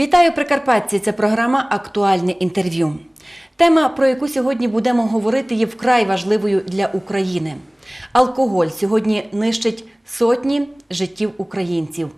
Вітаю Прикарпатці! Це програма Актуальне інтерв'ю. Тема, про яку сьогодні будемо говорити, є вкрай важливою для України. Алкоголь сьогодні нищить сотні життів українців,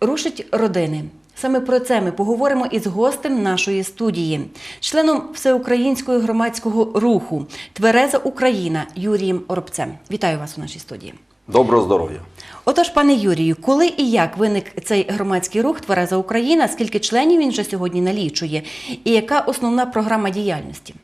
рушить родини. Саме про це ми поговоримо із гостем нашої студії, членом всеукраїнського громадського руху Твереза Україна Юрієм Оробцем. Вітаю вас у нашій студії. Доброго здоров'я. Отож, пане Юрію, коли і як виник цей громадський рух Твереза Україна? Скільки членів він вже сьогодні налічує? І яка основна програма діяльності?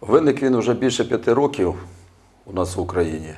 Виник він вже більше п'яти років у нас в Україні.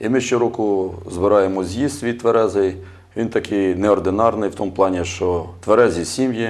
І ми щороку збираємо з'їзд свій тверезий. Він такий неординарний в тому плані, що тверезі сім'ї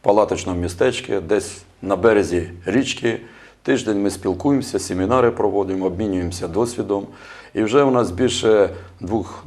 в палаточному містечку, десь на березі річки. Тиждень ми спілкуємося, семінари проводимо, обмінюємося досвідом. І вже у нас більше двох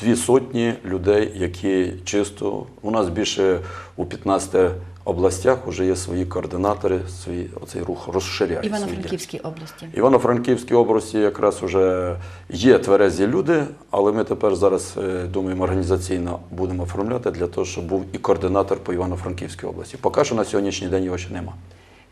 дві сотні людей, які чисто у нас більше у 15 областях вже є свої координатори, свій оцей рух розширяє. свій Івано-Франківській області. Івано-Франківській області якраз вже є тверезі люди, але ми тепер зараз е, думаємо організаційно будемо оформляти для того, щоб був і координатор по Івано-Франківській області. Поки що на сьогоднішній день його ще нема.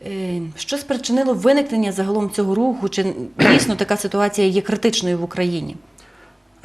Е, Що спричинило виникнення загалом цього руху? Чи дійсно така ситуація є критичною в Україні?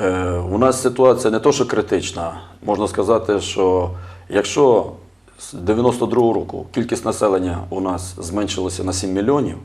Е, у нас ситуація не то, що критична. Можна сказати, що якщо з 92-го року кількість населення у нас зменшилася на 7 мільйонів,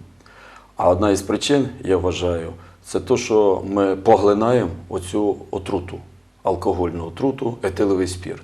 а одна із причин, я вважаю, це те, що ми поглинаємо оцю отруту, алкогольну отруту, етиловий спірт.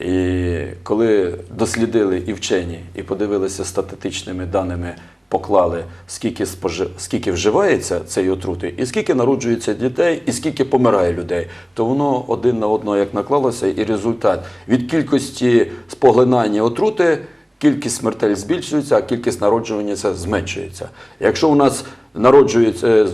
І коли дослідили і вчені, і подивилися статистичними даними, поклали, скільки, спожи- скільки вживається цієї отрути, і скільки народжується дітей, і скільки помирає людей, то воно один на одного як наклалося, і результат від кількості споглинання отрути кількість смертей збільшується, а кількість народжування зменшується. Якщо у нас народжується, е,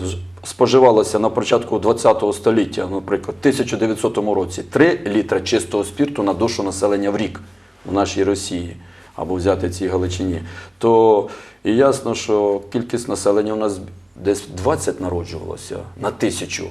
споживалося на початку ХХ століття, наприклад, в 1900 році 3 літра чистого спірту на душу населення в рік у нашій Росії або взяти цій Галичині, то ясно, що кількість населення у нас десь 20 народжувалося на тисячу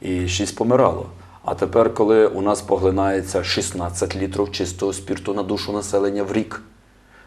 і 6 помирало. А тепер, коли у нас поглинається 16 літрів чистого спірту на душу населення в рік,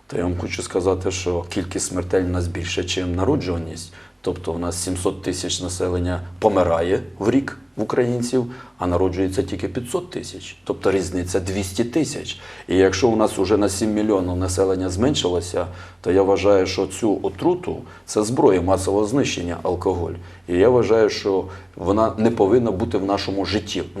то я вам хочу сказати, що кількість смертей в нас більше, ніж народжуваність. Тобто у нас 700 тисяч населення помирає в рік в українців, а народжується тільки 500 тисяч. Тобто різниця 200 тисяч. І якщо у нас вже на 7 мільйонів населення зменшилося, то я вважаю, що цю отруту це зброя масового знищення алкоголь. І я вважаю, що вона не повинна бути в нашому житті, в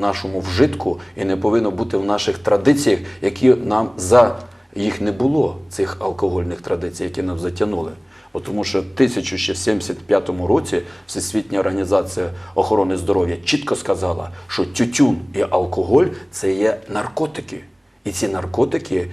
нашому вжитку і не повинна бути в наших традиціях, які нам за їх не було, цих алкогольних традицій, які нам затягнули. От тому що в 1975 році Всесвітня організація охорони здоров'я чітко сказала, що тютюн і алкоголь це є наркотики. І ці наркотики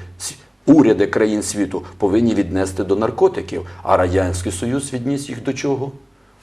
уряди країн світу повинні віднести до наркотиків. А Радянський Союз відніс їх до чого?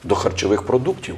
До харчових продуктів.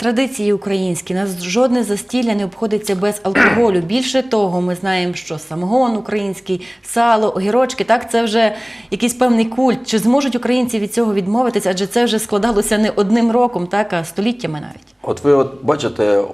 Традиції українські, нас жодне застілля не обходиться без алкоголю. Більше того, ми знаємо, що самогон український, сало, огірочки, так це вже якийсь певний культ. Чи зможуть українці від цього відмовитися? Адже це вже складалося не одним роком, так а століттями навіть. От ви от бачите,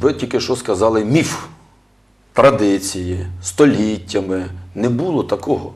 ви тільки що сказали міф, традиції, століттями. Не було такого.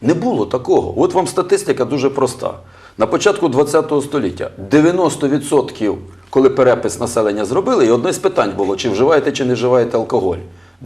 Не було такого. От вам статистика дуже проста. На початку ХХ століття 90%, коли перепис населення зробили, і одне з питань було, чи вживаєте, чи не вживаєте алкоголь.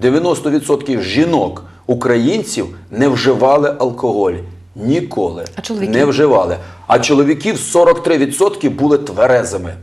90% жінок, українців не вживали алкоголь. Ніколи. А чоловіки? Не вживали. А чоловіків 43% були тверезими.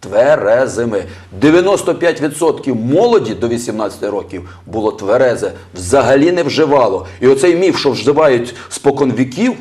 Тверезими. 95% молоді до 18 років було тверезе, взагалі не вживало. І оцей міф, що вживають спокон віків,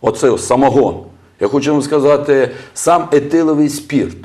оце самогон. Я хочу вам сказати, сам етиловий спірт.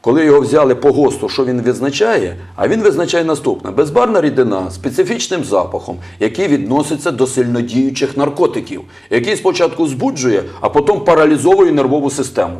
Коли його взяли по ГОСТу, що він визначає? А він визначає наступне: безбарна рідина з специфічним запахом, який відноситься до сильнодіючих наркотиків, який спочатку збуджує, а потім паралізовує нервову систему.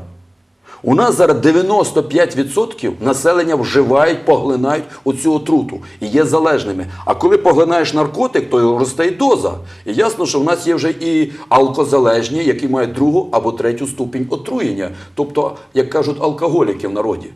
У нас зараз 95% населення вживають, поглинають оцю отруту і є залежними. А коли поглинаєш наркотик, то росте й доза. І ясно, що в нас є вже і алкозалежні, які мають другу або третю ступінь отруєння. Тобто, як кажуть, алкоголіки в народі.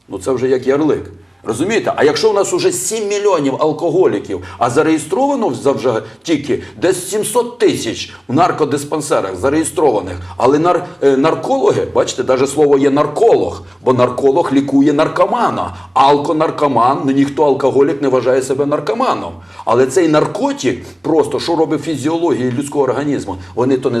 Ну це вже як ярлик. Розумієте? А якщо у нас уже 7 мільйонів алкоголіків, а зареєстровано вже тільки десь 700 тисяч в наркодиспансерах зареєстрованих, але нар, е, наркологи, бачите, навіть слово є нарколог, бо нарколог лікує наркомана, алконаркоман, ну ніхто алкоголік не вважає себе наркоманом. Але цей наркотик, просто що робить фізіологія людського організму, вони то не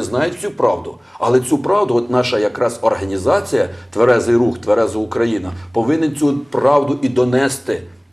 знають всю правду. Але цю правду, от наша якраз організація Тверезий рух, Твереза Україна, повинен цю правду і донести.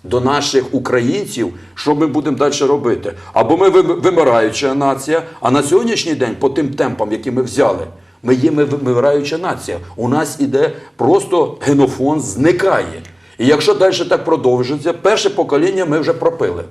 До наших українців, що ми будемо далі робити? Або ми вимираюча нація, а на сьогоднішній день, по тим темпам, які ми взяли, ми є вимираюча нація. У нас іде просто генофон зникає. І якщо далі так продовжиться, перше покоління ми вже пропили.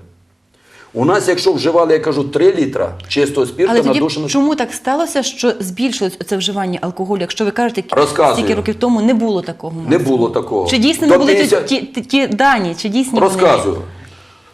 У нас, якщо вживали, я кажу, 3 літра чистого спірту Але на тоді душу. чому так сталося, що збільшилось це вживання алкоголю? Якщо ви кажете, Розказую. стільки років тому не було такого. Не було такого. Чи дійсно До не були ті- 50 ті, ті, ті дані? Чи дійсно вони- Розказую.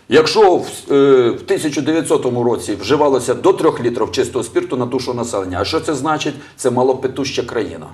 Якщо в, е, в 1900 році вживалося до 3 літрів чистого спірту на душу населення, а що це значить? Це малопитуща країна.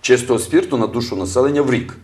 Чистого спірту на душу населення в рік.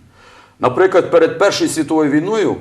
Наприклад, перед Першою світовою війною, е,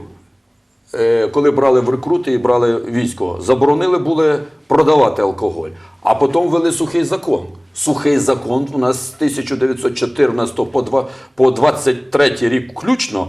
коли брали в рекрути і брали військо, заборонили були продавати алкоголь, а потім ввели сухий закон. Сухий закон у нас з 1914 по, по 23 рік включно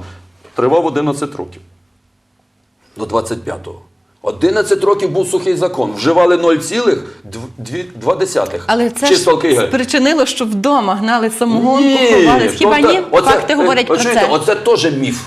тривав 11 років до 25-го. 11 років був сухий закон. Вживали 0,2. Але це ж спричинило, що вдома гнали самогонку, ховались. Хіба ні? Факти е, говорять про це. Оце теж міф.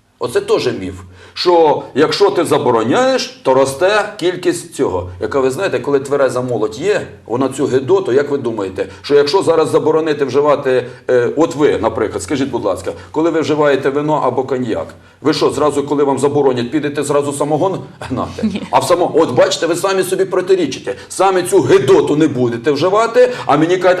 Оце теж міф. Що якщо ти забороняєш, то росте кількість цього. Яка ви знаєте, коли твереза молодь є, вона цю гидоту, як ви думаєте, що якщо зараз заборонити вживати, е, от ви, наприклад, скажіть, будь ласка, коли ви вживаєте вино або коньяк, ви що, зразу, коли вам заборонять, підете зразу самогон гнати? А в само, от бачите, ви самі собі протирічите. Самі цю гидоту не будете вживати, а мені кажуть,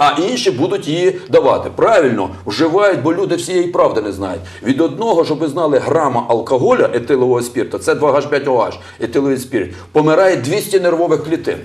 а інші будуть її давати. Правильно, вживають, бо люди всієї правди не знають. Від одного, щоб ви знали, грама алкоголя, етилового спірту, це 2H5OH, етиловий спірт, помирає 200 нервових клітин.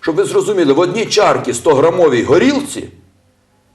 Щоб ви зрозуміли, в одній чарці 100-грамовій горілці,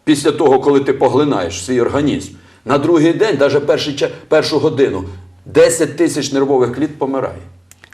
після того, коли ти поглинаєш свій організм, на другий день, навіть першу годину, 10 тисяч нервових кліт помирає.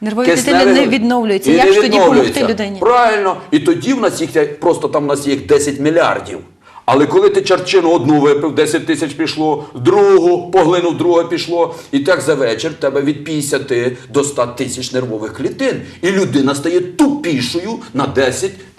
Нервові клітини не відновлюються. І Як не ж тоді допомогти людині? Правильно. І тоді в нас їх просто там в нас їх 10 мільярдів. Але коли ти чарчину одну випив, 10 тисяч пішло, другу поглинув, друге пішло. І так за вечір в тебе від 50 до 100 тисяч нервових клітин. І людина стає тупішою на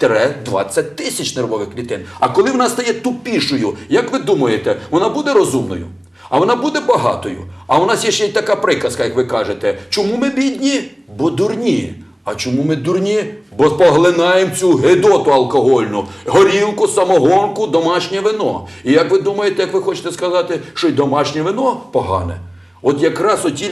10-20 тисяч нервових клітин. А коли вона стає тупішою, як ви думаєте, вона буде розумною? А вона буде багатою. А у нас є ще й така приказка, як ви кажете. Чому ми бідні? Бо дурні. А чому ми дурні? Бо поглинаємо цю гидоту алкогольну, горілку, самогонку, домашнє вино. І як ви думаєте, як ви хочете сказати, що й домашнє вино погане? От якраз оті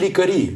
лікарі.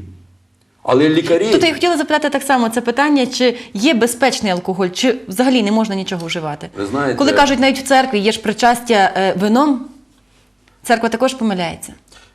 Але лікарі. Тут я хотіла запитати так само це питання, чи є безпечний алкоголь, чи взагалі не можна нічого вживати. Ви знаєте- Коли кажуть навіть в церкві є ж причастя е, вином, церква також помиляється.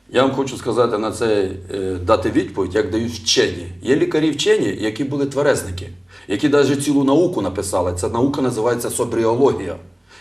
Я вам хочу сказати на це е, дати відповідь, як дають вчені. Є лікарі вчені, які були тверезники, які навіть цілу науку написали. Ця наука називається собріологія.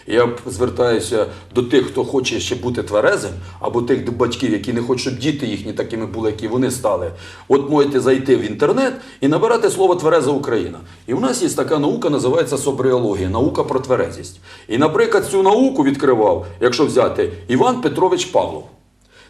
Я звертаюся до тих, хто хоче ще бути тверезим, або тих батьків, які не хочуть, щоб діти їхні такими були, які вони стали. От можете зайти в інтернет і набирати слово твереза Україна. І в нас є така наука, називається собріологія, наука про тверезість. І, наприклад, цю науку відкривав, якщо взяти, Іван Петрович Павлов.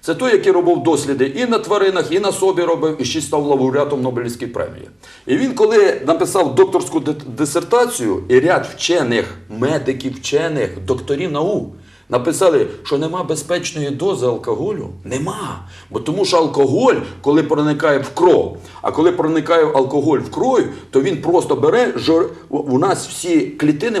Це той, який робив досліди і на тваринах, і на собі робив, і ще став лауреатом Нобелівської премії. І він, коли написав докторську дисертацію, і ряд вчених, медиків, вчених, докторів наук написали, що нема безпечної дози алкоголю. Нема. Бо тому що алкоголь, коли проникає в кров, а коли проникає алкоголь в кров, то він просто бере жир... У нас всі клітини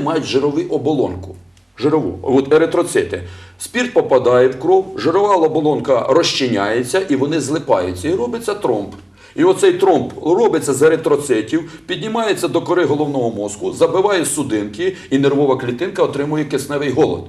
мають жирову оболонку. Жирову, от еритроцити. Спірт попадає в кров, жирова оболонка розчиняється і вони злипаються, і робиться тромб. І оцей тромб робиться з еритроцитів, піднімається до кори головного мозку, забиває судинки, і нервова клітинка отримує кисневий голод.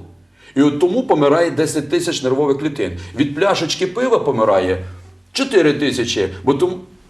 І от тому помирає 10 тисяч нервових клітин. Від пляшечки пива помирає 4 тисячі,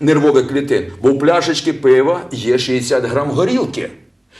нервових клітин. Бо в пляшечки пива є 60 грам горілки.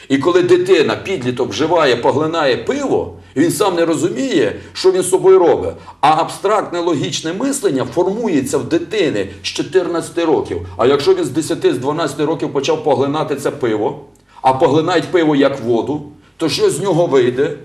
І коли дитина, підліток вживає, поглинає пиво, він сам не розуміє, що він з собою робить. А абстрактне логічне мислення формується в дитини з 14 років. А якщо він з 10 з 12 років почав поглинати це пиво, а поглинають пиво як воду, то що з нього вийде?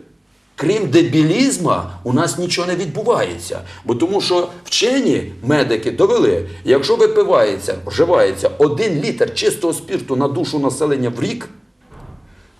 Крім дебілізма, у нас нічого не відбувається. Бо тому що вчені медики довели, якщо випивається, вживається один літр чистого спирту на душу населення в рік,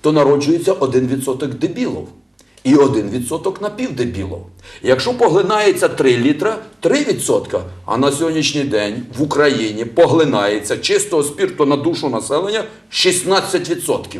то народжується 1% дебілов і 1% напівдебілов. Якщо поглинається 3 літра, 3%, а на сьогоднішній день в Україні поглинається чистого спирту на душу населення 16%.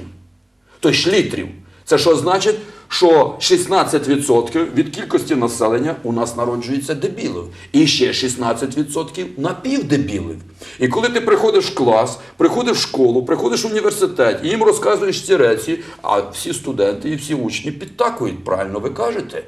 Тобто літрів. Це що значить? Що 16% від кількості населення у нас народжується дебілів. І ще 16% напівдебілів. І коли ти приходиш в клас, приходиш в школу, приходиш в університет і їм розказуєш ці речі, а всі студенти і всі учні підтакують, правильно ви кажете.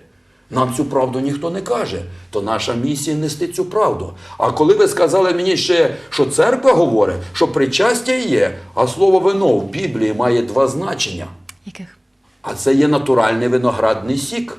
Нам цю правду ніхто не каже, то наша місія нести цю правду. А коли ви сказали мені ще, що церква говорить, що причастя є, а слово вино в Біблії має два значення. Яких? А це є натуральний виноградний сік.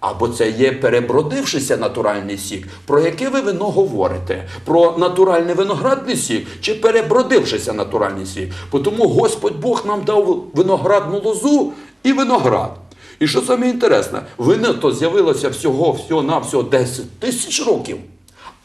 Або це є перебродившися натуральний сік. Про яке ви вино говорите? Про натуральний виноградний сік чи перебродившися натуральний сік? Тому Господь Бог нам дав виноградну лозу і виноград. І що саме інтересне, вино то з'явилося всього, всього на всього 10 тисяч років.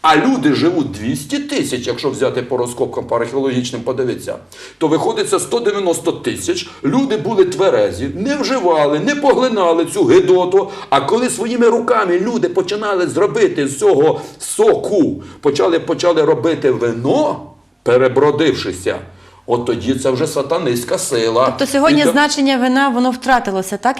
А люди живуть 200 тисяч, якщо взяти по розкопкам по археологічним подивитися, то виходиться 190 тисяч. Люди були тверезі, не вживали, не поглинали цю гидоту. А коли своїми руками люди починали зробити з цього соку, почали, почали робити вино, перебродившися, от тоді це вже сатанистська сила. Тобто сьогодні І значення вина воно втратилося, так,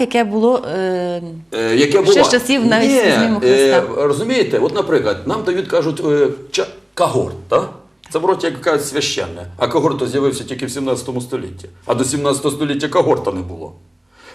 яке було. Е... Е, яке Ще було. часів навіть Ні, Зміїмо е, розумієте, от, наприклад, нам дають, кажуть, е, ча- кагорт, так? Це вроді як якась священне. А кагорт з'явився тільки в 17 столітті. А до 17 століття кагорта не було.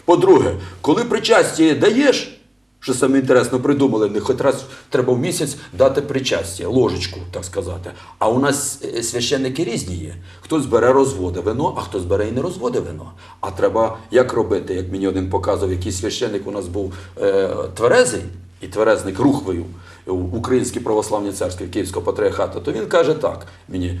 По-друге, коли причастя даєш, що саме інтересно придумали, не хоч раз треба в місяць дати причастя, ложечку, так сказати. А у нас е, священники різні є. Хтось бере розводи вино, а хтось бере і не розводи вино. А треба як робити, як мені один показував, який священник у нас був е, тверезий, і тверезник рухвою в Українській православній церкві Київського патріархату, то він каже так, мені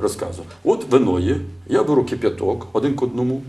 розказував: от вино є, я беру кип'яток, один к одному,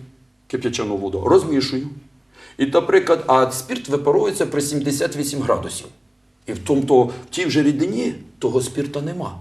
кип'ячану воду, розмішую. І, наприклад, а спирт випарується при 78 градусів. І в тому, в тій вже рідині того спирта нема.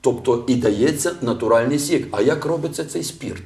Тобто і дається натуральний сік. А як робиться цей спирт?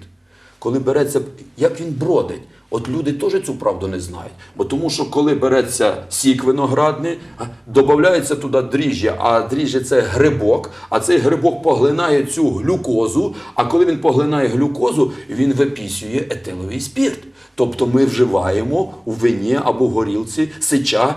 Коли береться, як він бродить? От люди теж цю правду не знають. Бо тому що коли береться сік виноградний, додається туди дріжджя, а дріжджя це грибок, а цей грибок поглинає цю глюкозу, а коли він поглинає глюкозу, він випісює етиловий спирт. Тобто ми вживаємо у вині або горілці сича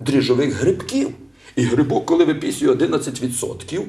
дріжових грибків. І грибок, коли випісює 11%,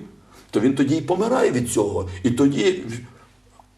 то він тоді й помирає від цього. І тоді.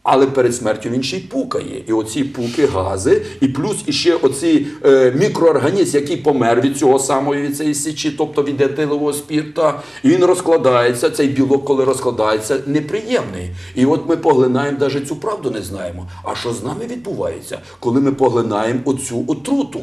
Але перед смертю він ще й пукає. І оці пуки, гази, і плюс іще оцей е, мікроорганізм, який помер від цього самого від цієї січі, тобто від етилового спірта, і він розкладається. Цей білок, коли розкладається, неприємний. І от ми поглинаємо, навіть цю правду не знаємо. А що з нами відбувається, коли ми поглинаємо оцю отруту?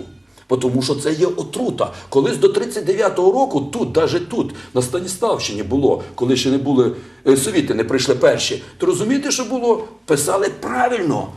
Тому що це є отрута. Колись до 39-го року, тут, навіть тут, на Станіславщині було, коли ще не були е, совіти, не прийшли перші. То розумієте, що було? Писали правильно.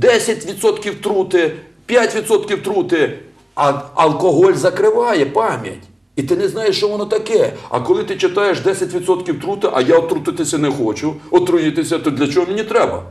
10% трути, 5% трути, а алкоголь закриває пам'ять. І ти не знаєш, що воно таке. А коли ти читаєш 10% трути, а я отрутитися не хочу, отруїтися, то для чого мені треба?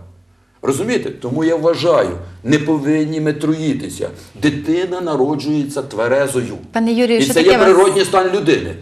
Розумієте? Тому я вважаю, не повинні ми труїтися. Дитина народжується тверезою. Пане Юрію, І що це таке є вас- природній стан людини.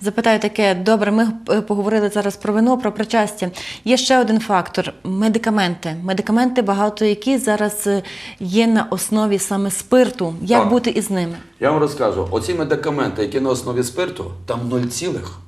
Запитаю таке, добре, ми е, поговорили зараз про вино, про причастя. Є ще один фактор медикаменти. Медикаменти, багато які зараз е, є на основі саме спирту. Як Так. бути із ними? Я вам розкажу, оці медикаменти, які на основі спирту, там 0 цілих,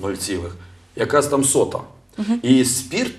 0 цілих, якась там сота. І спирт,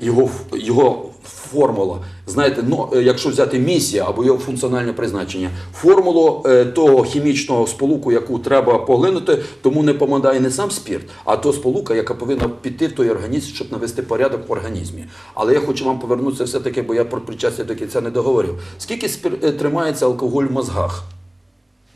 його, його формула. Знаєте, ну, е, якщо взяти місія або його функціональне призначення, формулу е, того хімічного сполуку, яку треба поглинути, тому не допомагає не сам спірт, а то сполука, яка повинна піти в той організм, щоб навести порядок в організмі. Але я хочу вам повернутися все-таки, бо я про причастя до кінця не договорив. Скільки спір... е, тримається алкоголь в мозгах?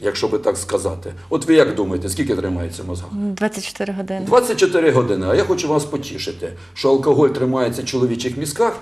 Якщо би так сказати. От ви як думаєте, скільки тримається в мозгах? 24 години. 24 години. А я хочу вас потішити, що алкоголь тримається в чоловічих мізках,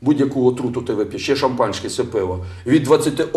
будь-яку отруту ти вип'єш, ще шампанське, ще пиво, від 21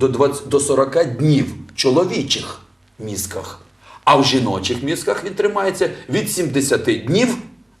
до, 20, до 40 днів в чоловічих мізках. А в жіночих мізках він тримається від 70 днів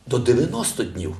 до 90 днів.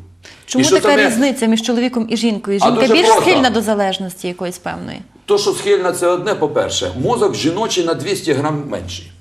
Чому така саме- різниця між чоловіком і жінкою? Жінка більш просто. схильна до залежності якоїсь певної. То, що схильна, це одне, по-перше. Мозок жіночий на 200 грам менший.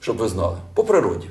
Щоб ви знали. По природі.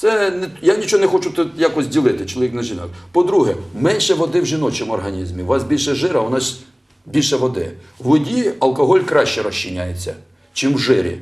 Це не, я нічого не хочу тут якось ділити, чоловік на жінок. По-друге, менше води в жіночому організмі. У вас більше жира, у нас більше води. В воді алкоголь краще розчиняється, чим в жирі.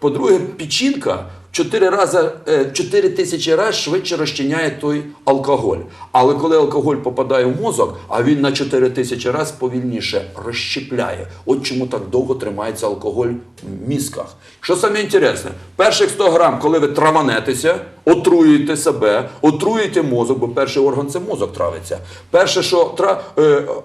По-друге, печінка 4 рази, е, 4 тисячі разів швидше розчиняє той алкоголь. Але коли алкоголь попадає в мозок, а він на 4 тисячі разів повільніше розщепляє. От чому так довго тримається алкоголь в мізках. Що саме інтересне, перших 100 грам, коли ви траванетеся, отруюєте себе, отруюєте мозок, бо перший орган це мозок травиться. Перше, що тра, е,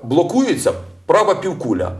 блокується, права півкуля.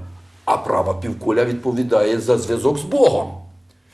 А права півкуля відповідає за зв'язок з Богом.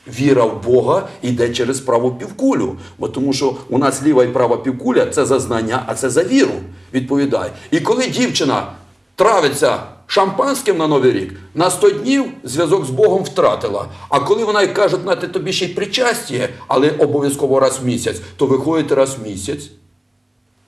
Віра в Бога йде через праву півкулю. Бо тому що у нас ліва і права півкуля це за знання, а це за віру відповідає. І коли дівчина травиться шампанським на Новий рік, на 100 днів зв'язок з Богом втратила. А коли вона й каже, на тобі ще й причастя, але обов'язково раз в місяць, то виходить раз в місяць,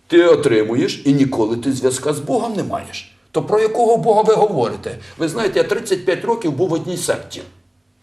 ти отримуєш і ніколи ти зв'язка з Богом не маєш. То про якого Бога ви говорите? Ви знаєте, я 35 років був в одній секті.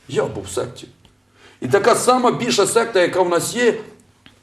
Я був в секті. І така сама більша секта, яка в нас є,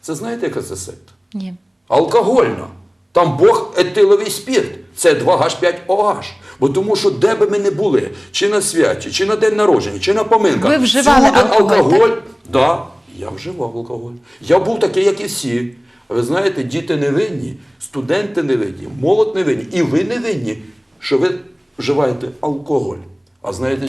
це знаєте, яка це секта? Ні. Алкогольна. Там Бог етиловий спірт. Це 2H5OH. Бо тому що де би ми не були, чи на святі, чи на день народження, чи на поминках. Ви вживали всюди алкоголь, алкоголь. Да, я вживав алкоголь. Я був такий, як і всі. Ви знаєте, діти невинні, студенти невинні, молодь невинні, і ви невинні, що ви вживаєте алкоголь. А знаєте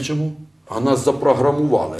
чому? А нас запрограмували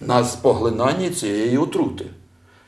на поглинання цієї отрути.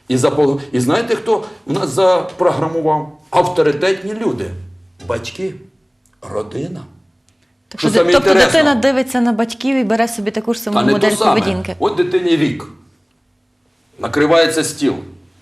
І, запол... і знаєте, хто в нас запрограмував? Авторитетні люди, батьки, родина. Тобто, Що тобто інтересно? дитина дивиться на батьків і бере собі таку ж Та саму не модель поведінки. От дитині рік. Накривається стіл,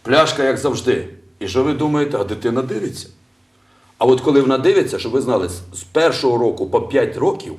пляшка, як завжди. І що ви думаєте, а дитина дивиться? А от коли вона дивиться, щоб ви знали, з- з першого року по 5 років,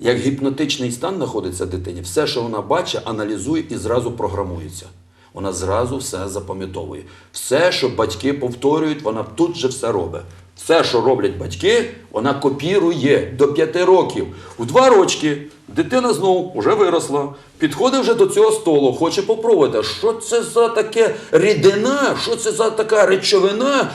як гіпнотичний стан знаходиться дитині, все, що вона бачить, аналізує і зразу програмується. Вона зразу все запам'ятовує. Все, що батьки повторюють, вона тут же все робить. Все, що роблять батьки, вона копірує до 5 років. У 2 рочки дитина знову вже виросла, підходить вже до цього столу, хоче попробувати, що це за таке рідина, що це за така речовина,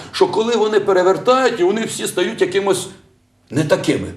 що коли вони перевертають, і вони всі стають якимось не такими.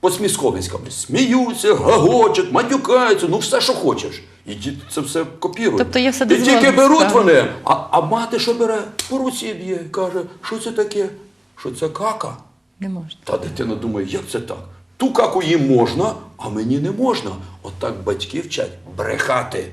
По-смісковицькому. Сміються, гагочуть, матюкаються, ну все, що хочеш. І діти це все копірують. Тобто є все І тільки беруть так. вони, а, а мати що бере? По руці б'є, каже, що це таке? Що це кака? Не можна. Та дитина думає, як це так? Ту каку їм можна, а мені не можна. Отак батьки вчать брехати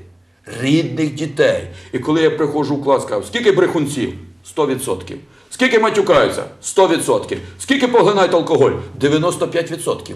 рідних дітей. І коли я приходжу в клас, кажу, скільки брехунців? 100%. Скільки матюкаються? 100%. Скільки поглинають алкоголь? 95%.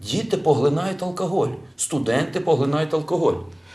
Діти поглинають алкоголь, студенти поглинають алкоголь.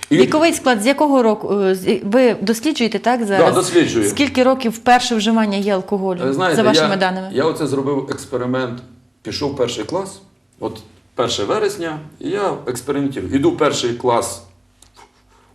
І Віковий склад з якого року е, ви досліджуєте так зараз? Да, досліджую. Скільки років перше вживання є алкоголю Знаєте, за вашими я, даними? Я оце зробив експеримент. Пішов перший клас, от 1 вересня, і я експериментую. Іду перший клас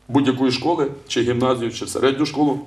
будь-якої школи, чи гімназію, чи середню школу.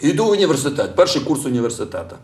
Іду в університет, перший курс університету.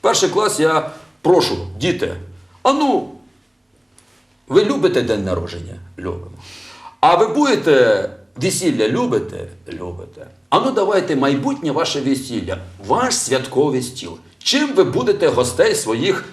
Перший клас я прошу, діти, а ну, ви любите день народження? Любимо. А ви будете весілля любите? Любите. А ну давайте майбутнє ваше весілля, ваш святковий стіл. Чим ви будете гостей своїх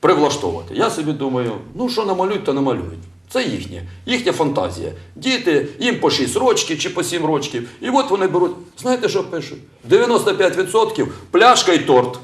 привлаштовувати? Я собі думаю, ну що намалюють, то намалюють. Це їхнє, їхня фантазія. Діти, їм по 6 рочків чи по 7 рочків. І от вони беруть, знаєте, що пишуть? 95% пляшка і торт.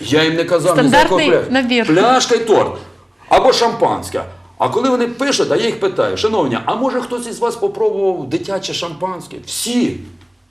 Я їм не казав, не набір. Пляшка й торт. Або шампанське. А коли вони пишуть, а я їх питаю, шановні, а може хтось із вас попробував дитяче шампанське? Всі.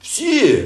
Всі.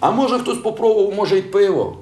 А може хтось попробував, може й пиво.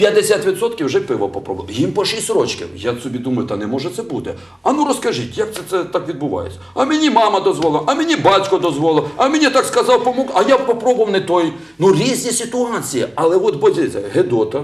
50% вже пиво попробували. Їм по 6 років. Я собі думаю, та не може це бути. А ну розкажіть, як це, це так відбувається? А мені мама дозволила, а мені батько дозволив, а мені так сказав, помог, а я попробував не той. Ну різні ситуації. Але от подивіться, Гедота,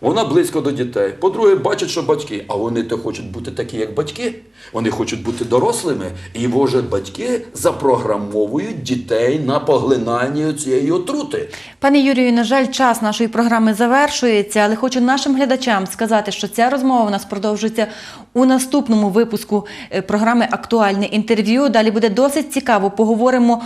вона близько до дітей. По-друге, бачать, що батьки, а вони то хочуть бути такі, як батьки. Вони хочуть бути дорослими. І може батьки запрограмовують дітей на поглинання цієї отрути. Пане Юрію, на жаль, час нашої програми завершується, але хочу нашим глядачам сказати, що ця розмова у нас продовжується у наступному випуску е, програми Актуальне інтерв'ю. Далі буде досить цікаво. Поговоримо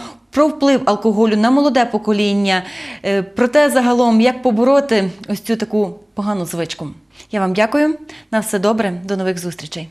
про вплив алкоголю на молоде покоління, е, про те загалом, як побороти ось цю таку погану звичку. Я вам дякую. На все добре, до нових зустрічей.